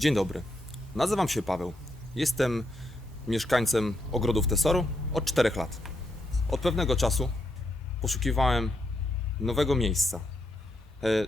Dzień dobry. Nazywam się Paweł. Jestem mieszkańcem ogrodów Tesoru od 4 lat. Od pewnego czasu poszukiwałem nowego miejsca e,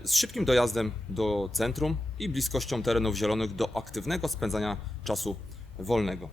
z szybkim dojazdem do centrum i bliskością terenów zielonych do aktywnego spędzania czasu wolnego.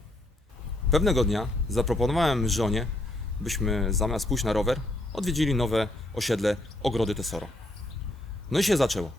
Pewnego dnia zaproponowałem żonie, byśmy zamiast pójść na rower, odwiedzili nowe osiedle Ogrody Tesoro. No i się zaczęło.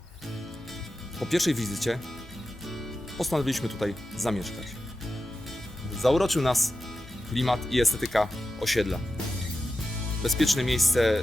Po pierwszej wizycie postanowiliśmy tutaj zamieszkać. Zauroczył nas klimat i estetyka osiedla. Bezpieczne miejsce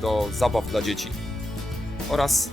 do zabaw dla dzieci oraz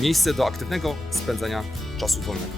miejsce do aktywnego spędzania czasu wolnego.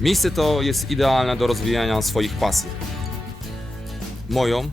Miejsce to jest idealne do rozwijania swoich pasji. Moją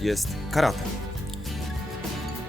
jest karate.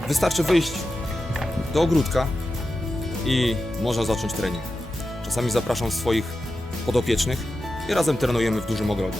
Wystarczy wyjść do ogródka i można zacząć trening. Czasami zapraszam swoich podopiecznych i razem trenujemy w dużym ogrodzie.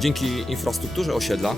Dzięki infrastrukturze osiedla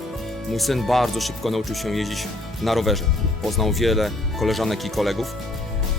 mój syn bardzo szybko nauczył się jeździć na rowerze. Poznał wiele koleżanek i kolegów.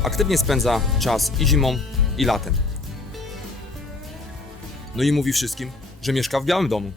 Aktywnie spędza czas i zimą, i latem. No i mówi wszystkim, że mieszka w Białym Domu.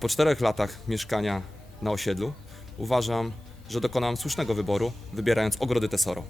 Po czterech latach mieszkania na osiedlu uważam, że dokonałem słusznego wyboru, wybierając ogrody Tesoro.